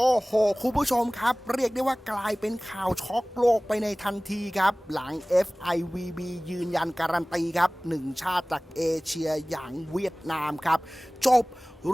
โอ้โห คุณผู้ชมครับ เรียกได้ว่ากลายเป็นข่าวช็อกโลกไปในทันทีครับ หลัง FIVB ยืนยันการันตีครับหนึ่งชาติจากเอเชียอย่างเวียดนามครับ จบ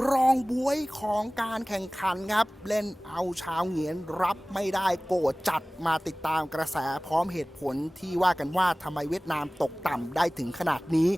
รองบวยของการแข่งขันครับ เล่นเอาชาวเหงียนรับไม่ได้โกรธจัดมาติดตามกระแสพร้อมเหตุผลที่ว่ากันว่าทำไมเวียดนามตกต่ำได้ถึงขนาดนี้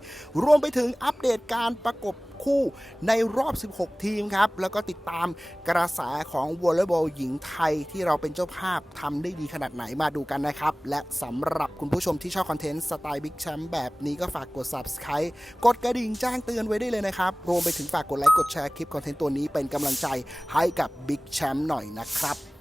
รวมไปถึงอัปเดตการประกบ คู่ในรอบ 16 ทีมครับ แล้วก็ติดตามกระแสของวอลเลย์บอลหญิงไทยที่เราเป็นเจ้าภาพทำได้ดีขนาดไหนมาดูกันนะครับ และสำหรับคุณผู้ชมที่ชอบคอนเทนต์สไตล์บิ๊กแชมป์แบบนี้ก็ฝากกด subscribe กดกระดิ่งแจ้งเตือนไว้ได้เลยนะครับ รวมไปถึงฝากกดไลค์กดแชร์คลิปคอนเทนต์ตัวนี้เป็นกำลังใจให้กับบิ๊กแชมป์หน่อยนะครับ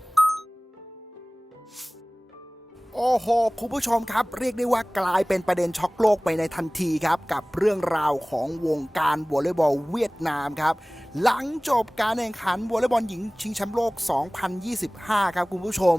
โอ้โห คุณผู้ชมครับ เรียกได้ว่ากลายเป็นประเด็นช็อกโลกไปในทันทีครับ กับเรื่องราวของวงการวอลเลย์บอลเวียดนามครับ หลังจบการแข่งขันวอลเลย์บอลหญิงชิงแชมป์โลก 2025 ครับคุณผู้ชม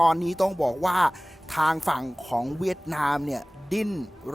ตอนนี้ต้องบอกว่าทางฝั่งของเวียดนามเนี่ย ดิ้น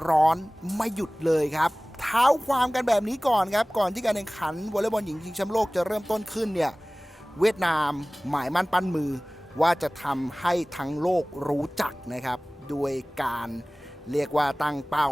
ร้อนไม่หยุดเลยครับเท้าความกันแบบนี้ก่อนครับ ก่อนที่การแข่งขันวอลเลย์บอลหญิงชิงแชมป์โลกจะเริ่มต้นขึ้นเนี่ยเวียดนามหมายมั่นปั้นมือ ว่าจะทำให้ทั้งโลกรู้จักนะครับ ด้วยการเรียกว่าตั้งเป้า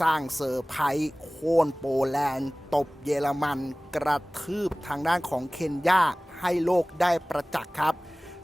สร้างเซอร์ไพรส์โค่นโปแลนด์ ตบเยอรมัน กระทืบทางด้านของเคนยาให้โลกได้ประจักษ์ครับ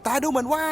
แต่ดูเหมือนว่า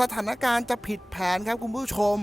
สถานการณ์จะผิดแผนครับคุณผู้ชม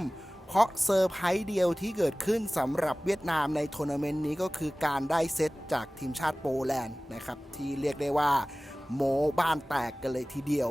เพราะเซอร์ไพรส์เดียวที่เกิดขึ้นสำหรับเวียดนามในทัวร์นาเมนต์นี้ก็คือการได้เซตจากทีมชาติโปแลนด์นะครับที่เรียกได้ว่าโมบ้านแตกกันเลยทีเดียว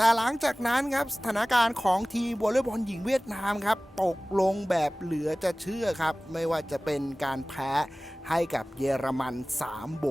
แต่หลังจากนั้นครับสถานการณ์ของทีมวอลเลย์บอลหญิงเวียดนามครับตกลงแบบเหลือจะเชื่อครับ ไม่ว่าจะเป็นการแพ้ให้กับเยอรมัน 3 โบ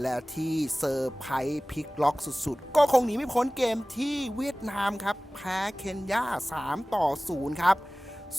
และที่เซอร์ไพรส์พลิกล็อกสุดๆ ก็คงหนีไม่พ้นเกมที่เวียดนามครับ แพ้เคนยา 3 ต่อ 0 ครับ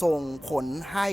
ส่งผลให้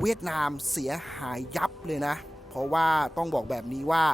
เวียดนามเสียหายยับเลยนะ เพราะว่าต้องบอกแบบนี้ว่า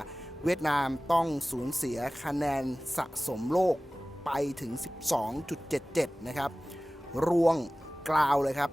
เวียดนามต้องสูญเสียคะแนนสะสมโลก ไปถึง 12.77 นะครับร่วงกล่าวเลยครับ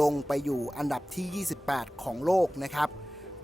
ลงไปอยู่อันดับที่ 28 ของโลกนะครับ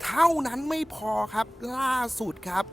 เท่านั้นไม่พอครับล่าสุดครับ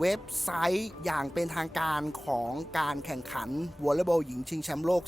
เว็บไซต์อย่างเป็นทางการของการแข่งขันวอลเลย์บอลหญิงชิงแชมป์โลก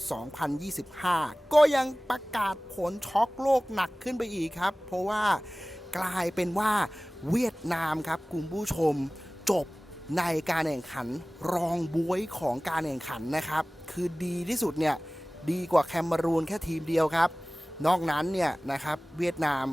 2025 ก็ยังประกาศผลช็อกโลกหนักขึ้นไปอีกครับ เพราะว่ากลายเป็นว่าเวียดนามครับคุณผู้ชมจบ ในการแข่งขันรองบวยของการแข่งขันนะครับ คือดีที่สุดเนี่ยดีกว่าแคมเมรูนแค่ทีมเดียวครับ นอกนั้นเนี่ยนะครับเวียดนาม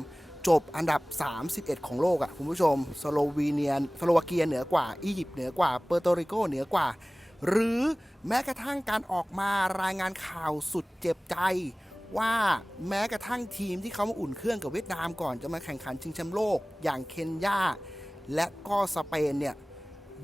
จบอันดับ 31 ของโลกอะ่ะคุณผู้ชมสโลวีเนียสโลวาเกียเหนือกว่า อียิปต์เหนือกว่า เปอร์โตริโกเหนือกว่า หรือแม้กระทั่งการออกมารายงานข่าวสุดเจ็บใจ ว่าแม้กระทั่งทีมที่เขามาอุ่นเครื่องกับเวียดนามก่อนจะมาแข่งขันชิงแชมป์โลกอย่างเคนยาและก็สเปนเนี่ย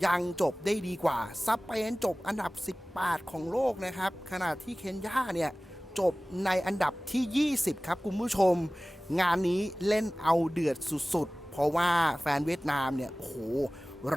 ยังจบได้ดีกว่าสเปนจบอันดับ 18 ของโลกนะครับ ขณะที่เคนยาเนี่ยจบในอันดับที่ 20 ครับคุณผู้ชม งานนี้เล่นเอาเดือดสุดๆ เพราะว่าแฟนเวียดนามเนี่ยโอ้โห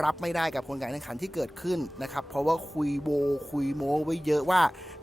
รับไม่ได้กับผลการแข่งขันที่เกิดขึ้นนะครับ เพราะว่าคุยโบคุยโมไว้เยอะว่า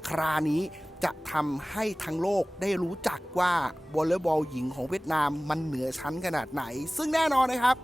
ครานี้จะทำให้ทั้งโลกได้รู้จักว่าวอลเลย์บอลหญิงของเวียดนามมันเหนือชั้นขนาดไหน ซึ่งแน่นอนนะครับ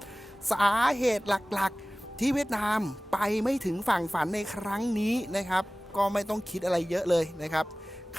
สาเหตุหลักๆ ที่เวียดนามไปไม่ถึงฝั่งฝันในครั้งนี้นะครับ ก็ไม่ต้องคิดอะไรเยอะเลยนะครับ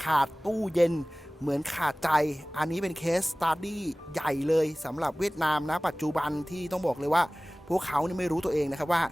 ขาดตู้เย็นเหมือนขาดใจ อันนี้เป็นเคสสตาร์ดี้ใหญ่เลยสำหรับเวียดนามนะปัจจุบันที่ต้องบอกเลยว่า พวกเขานี่ไม่รู้ตัวเองนะครับว่า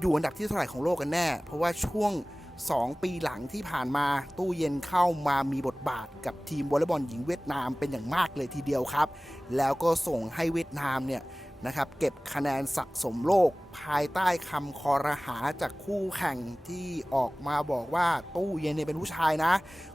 อยู่อันดับที่เท่าไหร่ของโลกกันแน่ เพราะว่าช่วง 2 ปีหลังที่ผ่านมาตู้เย็นเข้ามามีบทบาทกับทีมวอลเลย์บอลหญิงเวียดนามเป็นอย่างมากเลยทีเดียวครับ แล้วก็ส่งให้เวียดนามเนี่ย นะครับเก็บคะแนนสะสมโลกภายใต้คำคอรหาจากคู่แข่งที่ออกมาบอกว่าตู้เย็นเนี่ยเป็นผู้ชายนะ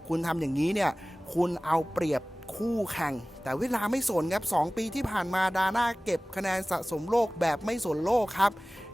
คุณทำอย่างนี้เนี่ยคุณเอาเปรียบคู่แข่ง แต่เวลาไม่สนครับ 2 ปีที่ผ่านมาดาน่าเก็บคะแนนสะสมโลกแบบไม่สนโลกครับ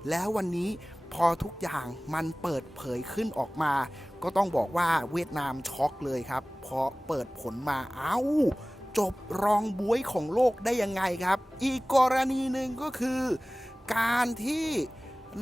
แล้ววันนี้พอทุกอย่างมันเปิดเผยขึ้นออกมา ก็ต้องบอกว่าเวียดนามช็อกเลยครับ เพราะเปิดผลมาเอ้า จบรองบวยของโลกได้ยังไงครับ อีกกรณีหนึ่งก็คือการที่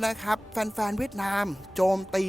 นะครับแฟนๆเวียดนาม โจมตี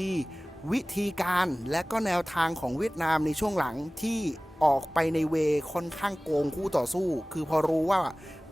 วิธีการและก็แนวทางของเวียดนามในช่วงหลังที่ออกไปในเวค่อนข้างโกงคู่ต่อสู้ คือพอรู้ว่า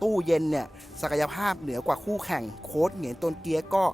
ตู้เย็นเนี่ยศักยภาพเหนือกว่าคู่แข่งโค้ดเหงียนตนเกียก็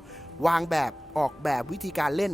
วางแบบออกแบบวิธีการเล่น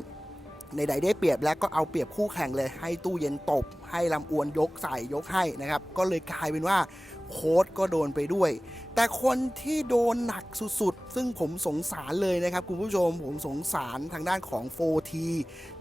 ในใดๆได้เปรียบแล้วก็เอาเปรียบคู่แข่งเลยให้ตู้เย็นตบ ให้ลำอวนยกใส่ยกให้นะครับ ก็เลยกลายเป็นว่าโค้ดก็โดนไปด้วย แต่คนที่โดนหนักสุดๆ ซึ่งผมสงสารเลยนะครับ คุณผู้ชมผมสงสารทางด้านของโฟที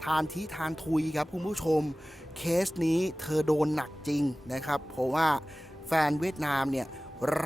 ทานทีทานทุยครับคุณผู้ชมเคสนี้เธอโดนหนักจริงนะครับ เพราะว่าแฟนเวียดนามเนี่ย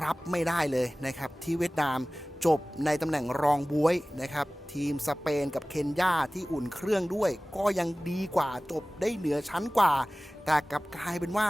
รับไม่ได้เลยนะครับที่เวียดนาม จบในตำแหน่งรองบวยนะครับ ทีมสเปนกับเคนยาที่อุ่นเครื่องด้วย ก็ยังดีกว่าจบได้เหนือชั้นกว่า แต่กลับกลายเป็นว่า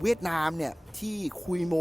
เวียดนามเนี่ยที่คุยโม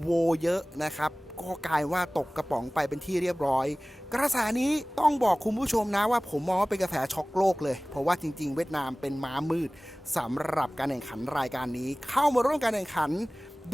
โวเยอะนะครับ ก็กลายว่าตกกระป๋องไปเป็นที่เรียบร้อย กระแสนี้ต้องบอกคุณผู้ชมนะว่าผมมองว่าเป็นกระแสช็อกโลกเลย เพราะว่าจริง ๆ เวียดนามเป็นม้ามืดสำหรับการแข่งขันรายการนี้ เข้ามาร่วมการแข่งขัน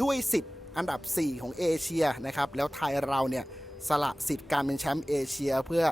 ด้วยสิทธิ์อันดับ 4 ของเอเชียนะครับแล้วไทยเราเนี่ย สละสิทธิ์การเป็นแชมป์เอเชีย เพื่อ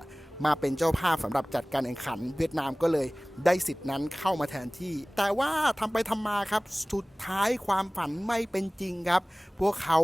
มาเป็นเจ้าภาพสำหรับจัดการแข่งขัน เวียดนามก็เลยได้สิทธิ์นั้นเข้ามาแทนที่ แต่ว่าทำไปทำมาครับ สุดท้ายความฝันไม่เป็นจริงครับ พวกเขา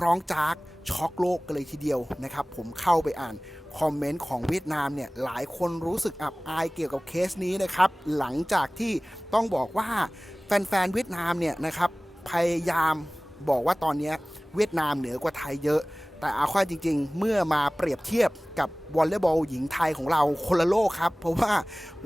ร้องจากช็อกโลกกันเลยทีเดียวนะครับ ผมเข้าไปอ่านคอมเมนต์ของเวียดนามเนี่ยหลายคนรู้สึกอับอายเกี่ยวกับเคสนี้นะครับ หลังจากที่ต้องบอกว่าแฟนๆเวียดนามเนี่ยนะครับพยายามบอกว่าตอนนี้เวียดนามเหนือกว่าไทยเยอะ แต่อาข้อจริงๆ เมื่อมาเปรียบเทียบกับวอลเลย์บอลหญิงไทยของเราคนละโลกครับ เพราะว่า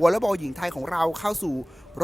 วอลเลย์บอลหญิงไทยของเราเข้าสู่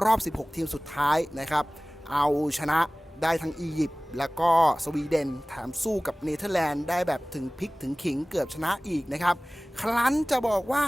รอบ 16 ทีมสุดท้ายนะครับ เอาชนะได้ทั้งอียิปต์แล้วก็สวีเดนแถมสู้กับเนเธอร์แลนด์ได้แบบถึงพลิกถึงขิงเกือบชนะอีกนะครับ ครั้นจะบอกว่า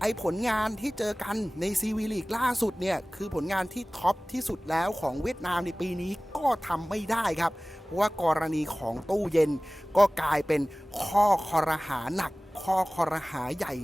ไอผลงานที่เจอกันในซีวีลีกล่าสุดเนี่ย คือผลงานที่ท็อปที่สุดแล้วของเวียดนามในปีนี้ ก็ทำไม่ได้ครับ เพราะว่ากรณีของตู้เย็นก็กลายเป็นข้อคอรหาหนัก ข้อคอรหาใหญ่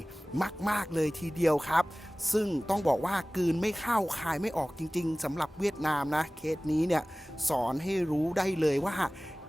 มาก ๆ เลยทีเดียวครับ ซึ่งต้องบอกว่ากืนไม่เข้าคายไม่ออกจริง ๆสำหรับเวียดนามนะ เคสนี้เนี่ยสอนให้รู้ได้เลยว่า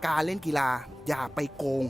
การเล่นกีฬาอย่าไปโกง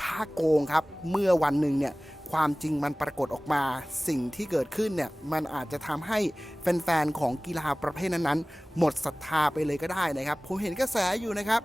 ถ้าโกงครับเมื่อวันหนึ่งเนี่ย ความจริงมันปรากฏออกมา สิ่งที่เกิดขึ้นเนี่ยมันอาจจะทำให้แฟนๆของกีฬาประเภทนั้นๆ หมดศรัทธาไปเลยก็ได้นะครับ ผมเห็นกระแสอยู่นะครับ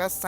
กระแส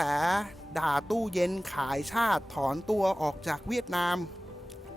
ด่าตู้เย็นขายชาติถอนตัวออกจากเวียดนาม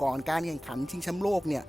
ก่อนการแข่งขันชิงแชมป์โลกเนี่ย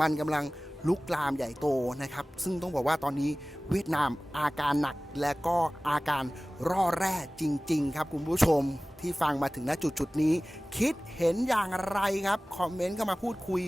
มันกำลังลุกลามใหญ่โตนะครับ ซึ่งต้องบอกว่าตอนนี้เวียดนามอาการหนักและก็อาการร่อแร่จริง ๆ ครับคุณผู้ชม ที่ฟังมาถึงณจุดจุดนี้ คิดเห็นอย่างไรครับ คอมเมนต์เข้ามาพูดคุย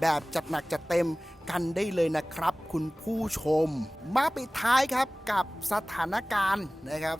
แบบจัดหนักจัดเต็มกันได้เลยนะครับ คุณผู้ชม มาปิดท้ายครับกับสถานการณ์นะครับ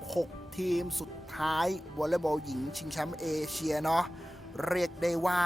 16 ทีมสุดท้ายวอลเลย์บอลหญิงชิงแชมป์เอเชียเนาะเรียกได้ว่า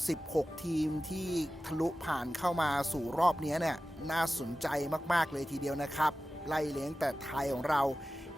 16 ทีมที่ทะลุผ่านเข้ามาสู่รอบนี้เนี่ยน่าสนใจมาก ๆ เลยทีเดียวนะครับ ไล่เลี้ยงแต่ไทยของเรา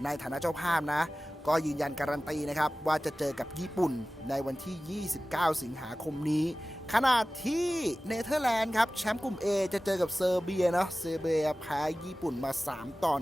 ในฐานะเจ้าภาพนะ ก็ยืนยันการันตีนะครับว่าจะเจอกับญี่ปุ่นในวันที่ 29 สิงหาคมนี้ ขณะที่เนเธอร์แลนด์ครับแชมป์กลุ่ม A จะเจอกับเซอร์เบียเนาะเซอร์เบียแพ้ญี่ปุ่นมา 3 ต่อ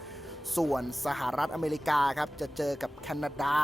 1 ส่วนสหรัฐอเมริกาครับจะเจอกับแคนาดา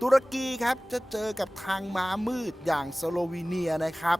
ตุรกีครับจะเจอกับทางม้ามืดอย่างสโลวีเนียนะครับ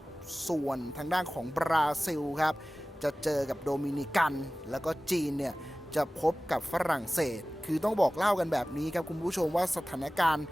ส่วนทางด้านของบราซิลครับจะเจอกับโดมินิกันแล้วก็จีนเนี่ย จะพบกับฝรั่งเศส คือต้องบอกเล่ากันแบบนี้ครับคุณผู้ชมว่าสถานการณ์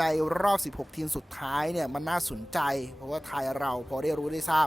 ในรอบ 16 ทีมสุดท้ายเนี่ยมันน่าสนใจ เพราะว่าไทยเราพอได้รู้ได้ทราบ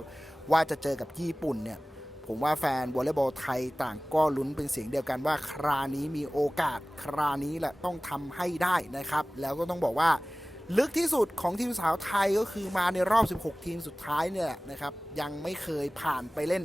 ว่าจะเจอกับญี่ปุ่นเนี่ยผมว่าแฟนวอลเลย์บอลไทยต่างก็ลุ้นเป็นเสียงเดียวกันว่าครานี้มีโอกาสครานี้แหละต้องทำให้ได้นะครับ แล้วก็ต้องบอกว่าลึกที่สุดของทีมสาวไทยก็คือมาในรอบ 16 ทีมสุดท้ายเนี่ยนะครับยังไม่เคยผ่านไปเล่น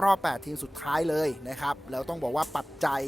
รอบ 8 ทีมสุดท้ายเลยนะครับ แล้วต้องบอกว่าปัจจัย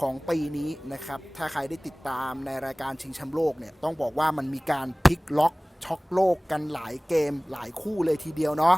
ของปีนี้นะครับ ถ้าใครได้ติดตามในรายการชิงแชมป์โลกเนี่ย ต้องบอกว่ามันมีการพลิกล็อกช็อกโลกกันหลายเกมหลายคู่เลยทีเดียวเนาะ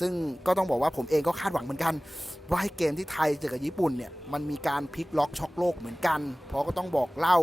ซึ่งก็ต้องบอกว่าผมเองก็คาดหวังเหมือนกัน ว่าให้เกมที่ไทยเจอกับญี่ปุ่นเนี่ย มันมีการพลิกล็อกช็อกโลกเหมือนกัน เพราะก็ต้องบอกเล่า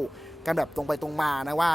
กันแบบตรงไปตรงมานะว่า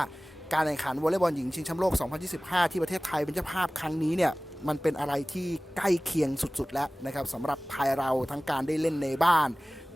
การแข่งขันวอลเลย์บอลหญิงชิงแชมป์โลก 2025 ที่ประเทศไทยเป็นเจ้าภาพครั้งนี้เนี่ย มันเป็นอะไรที่ใกล้เคียงสุดๆแล้วนะครับสำหรับไทยเราทั้งการได้เล่นในบ้าน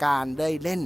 การได้เล่น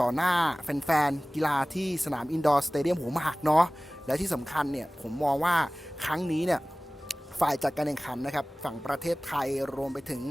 ต่อหน้าแฟนๆกีฬาที่สนามอินดอร์สเตเดียมหัวหมากเนาะและที่สำคัญเนี่ยผมมองว่าครั้งนี้เนี่ยฝ่ายจัดการแข่งขันนะครับฝั่งประเทศไทยรวมไปถึง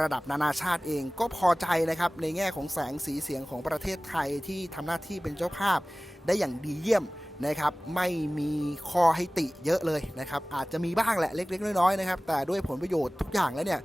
ระดับนานาชาติเองก็พอใจนะครับในแง่ของแสงสีเสียงของประเทศไทยที่ทำหน้าที่เป็นเจ้าภาพได้อย่างดีเยี่ยม นะครับไม่มีข้อให้ติเยอะเลยนะครับอาจจะมีบ้างแหละเล็ก ๆ น้อยๆนะครับแต่ด้วยผลประโยชน์ทุกอย่างแล้วเนี่ย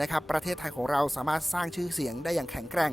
นะครับประเทศไทยของเราสามารถสร้างชื่อเสียงได้อย่างแข็งแกร่ง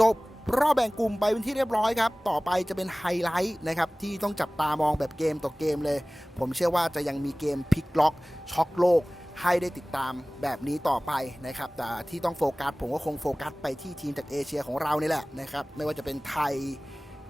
จบรอบแบ่งกลุ่มไปเป็นที่เรียบร้อยครับต่อไปจะเป็นไฮไลท์นะครับที่ต้องจับตามองแบบเกมต่อเกมเลย ผมเชื่อว่าจะยังมีเกมพลิกล็อกช็อกโลกให้ได้ติดตามแบบนี้ต่อไปนะครับแต่ที่ต้องโฟกัสผมก็คงโฟกัสไปที่ทีมจากเอเชียของเรานี่แหละนะครับไม่ว่าจะเป็นไทย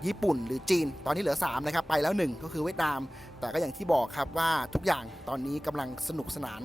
ญี่ปุ่นหรือจีน ตอนนี้เหลือ 3 นะครับ ไปแล้ว 1 ก็คือเวียดนาม แต่ก็อย่างที่บอกครับว่าทุกอย่างตอนนี้กำลังสนุกสนาน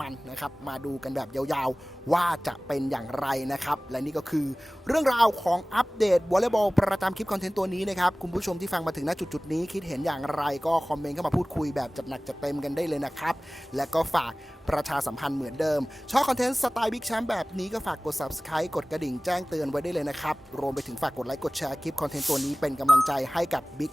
มันๆนะครับ มาดูกันแบบยาวๆ ว่าจะเป็นอย่างไรนะครับ และนี่ก็คือเรื่องราวของอัปเดตวอลเลย์บอลประจำคลิปคอนเทนต์ตัวนี้นะครับ คุณผู้ชมที่ฟังมาถึงณจุดๆนี้คิดเห็นอย่างไรก็คอมเมนต์เข้ามาพูดคุยแบบจัดหนักจัดเต็มกันได้เลยนะครับ และก็ฝากประชาสัมพันธ์เหมือนเดิม ชอบคอนเทนต์สไตล์บิ๊กแชมป์แบบนี้ก็ฝากกด subscribe กดกระดิ่งแจ้งเตือนไว้ได้เลยนะครับ รวมไปถึงฝากกดไลค์กดแชร์คลิปคอนเทนต์ตัวนี้เป็นกำลังใจให้กับบิ๊ก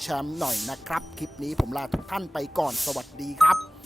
แชมป์หน่อยนะครับ คลิปนี้ผมลาทุกท่านไปก่อนสวัสดีครับ